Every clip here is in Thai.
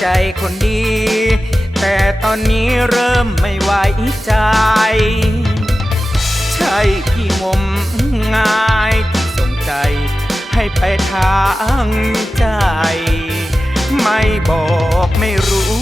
ใจคนดี แต่ตอนนี้เริ่มไม่ไหวใจ ใช่พี่งมงายที่สนใจ ให้ไปทางใจ ไม่บอกไม่รู้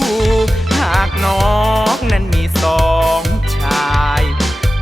หากน้องนั้นมีสองชาย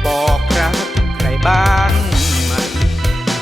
บอกรักใครบ้างไหม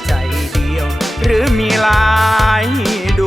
ใจเดียวหรือมีหลายด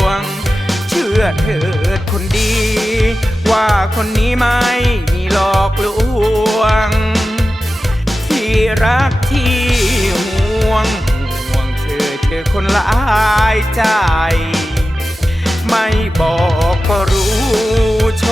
วง เชื่อเถิด คนดี ว่าคนนี้ไม่มีหลอกลวง ที่รักที่ห่วงห่วงเธอเธอคนหลายใจ ไม่บอกก็รู้โฉ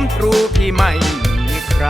มรู้พี่ไม่มีใคร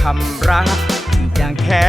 คำรักอย่างแค่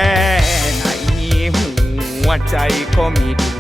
ไหนหัวใจก็มีด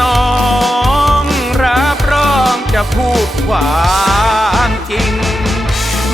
น้องรับรองจะพูดความจริง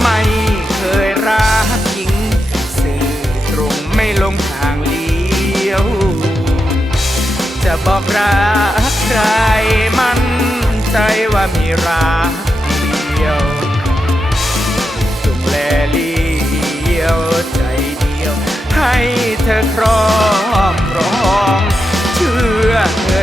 ไม่เคยรักจริง สื่อตรงไม่ลงทางเลี้ยว จะบอกรักใครมั่นใจว่ามีรักเดียวจงแลเลี้ยวใจเดียว ให้เธอครอบ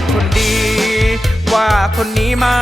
ดคนดี ว่าคนนี้ไม่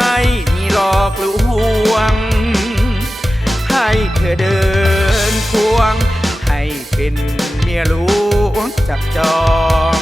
มีหลอกลวง ให้เธอเดินควง ให้เป็นเมียหลวงจับจอง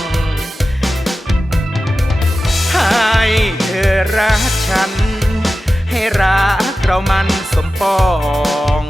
ให้เธอรักฉัน ให้รักเรามันสมปอง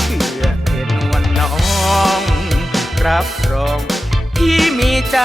เชื่อเห็นวันน้อง รับรองที่มีใจ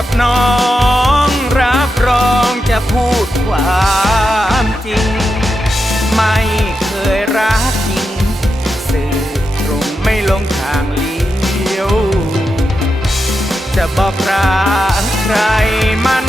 กับน้อง รับรองจะพูดความจริง ไม่เคยรักจริง สื่อตรงไม่ลงทางเลี้ยว จะบอกรักใครมั่น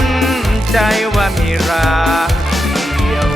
ใจว่ามีรักเดียว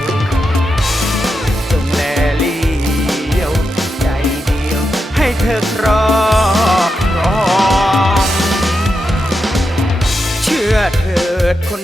จงแลเลี้ยว ใจเดียวให้เธอครอบ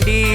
ดี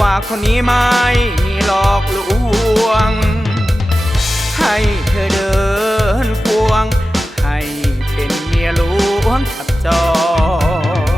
ว่าคนนี้ไม่มีหลอกลวง ให้เธอเดินควง ให้เป็นเมียหลวงขับจอ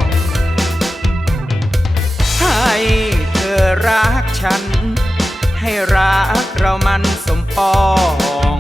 งให้เธอรักฉัน ให้รักเรามันสมปอง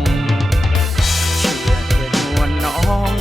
เชื่อเธอนวลน้อง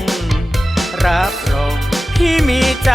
รับรองพี่มีใจ